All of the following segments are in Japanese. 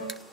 음.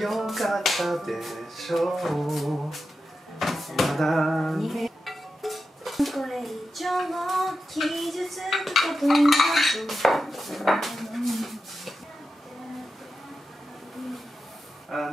よかったでしょうまだこれ以上も傷つくことに。なる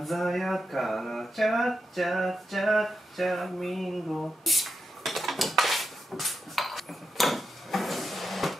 鮮やかなチャッチャチャッチャミンゴ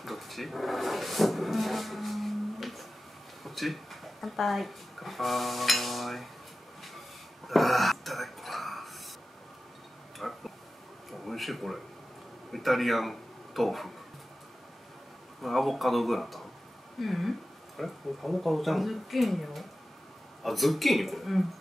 どっち？こっち？乾杯。乾杯。あーいただきます。あ美味しいこれ。イタリアン豆腐。アボカドグラタン？うん。あれ？これアボカドじゃん。ズッキーニよ。あズッキーニこうん。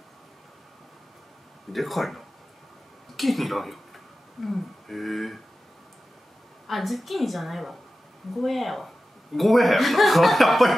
れでかいな。ズッキーニなんやうん。へえ。あズッキーニじゃないわ。ゴーヤやわ。ゴーヤやな。やっぱり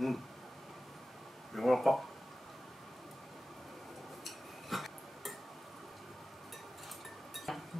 うん。柔らか。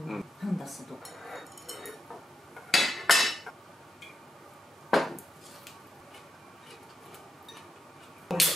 うん。なんだすと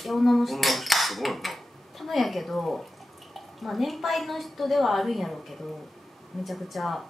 女の人こんなすごいな。多分やけどまあ年配の人ではあるんやろうけどめちゃくちゃ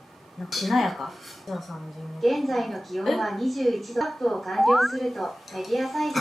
しなやかじゃあ30年現在の気温は21度アップを完了するとメディア再生カ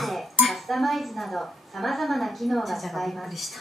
スタマイズなどさまざまな機能が使えます。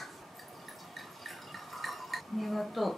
ありがとう。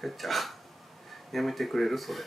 ちゃっちゃ。やめてくれる？それ。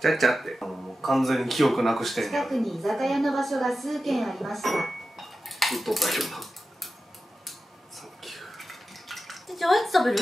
ちゃっちゃって。あのもう完全に記憶なくしてんねん。近くに居酒屋の場所が数軒ありました。ずっとったけどな。サンキュー。じゃああいつ食べる？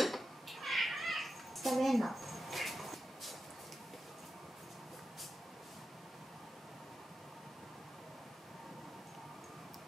食べんな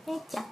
えいちゃん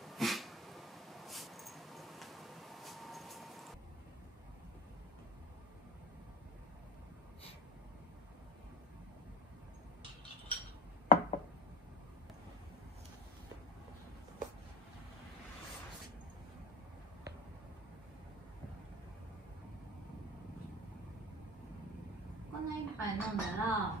こんな一杯飲んだら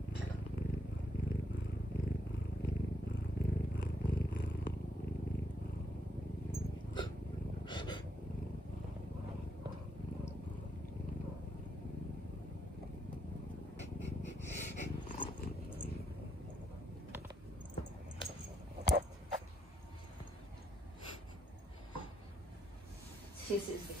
シュシュ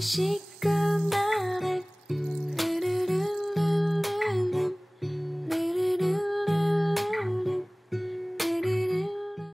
しい